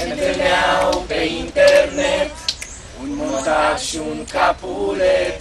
Se întâlneau pe internet un motar și un capulet.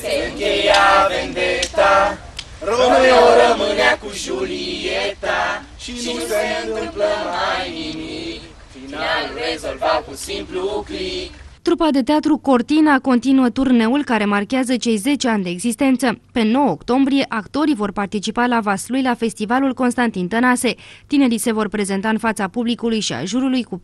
Se încheia vendeta, Romeo rămânea cu Julieta și nu se întâmplă mai nimic. Finalul rezolvat cu simplu click. Trupa de teatru Cortina continuă turneul care marchează cei 10 ani de existență. Pe 9 octombrie, actorii vor participa la Vaslui la festivalul Constantin Tănase. Tinerii se vor prezenta în fața publicului și a jurului cu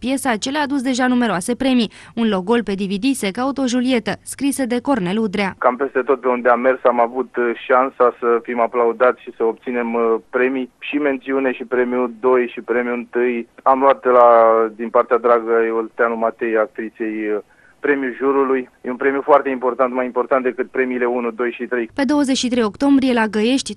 piesa ce le-a adus deja numeroase premii. Un logol pe DVD se caută o Julieta, scrisă de Cornel Udrea. Cam peste tot pe unde am mers am avut uh, șansa să fim aplaudați și să obținem uh, premii și mențiune și premiul 2 și premiul 1. Am luat la, din partea dragă Olteanu Matei, actriței uh, premiul jurului. E un premiu foarte important, mai important decât premiile 1, 2 și 3. Pe 23 octombrie, la Găiești,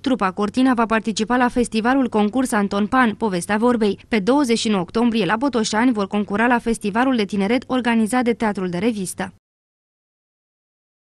trupa Cortina va participa la festivalul concurs Anton Pan, Povestea Vorbei. Pe 29 octombrie, la Botoșani, vor concura la festivalul de tineret organizat de Teatrul de Revistă.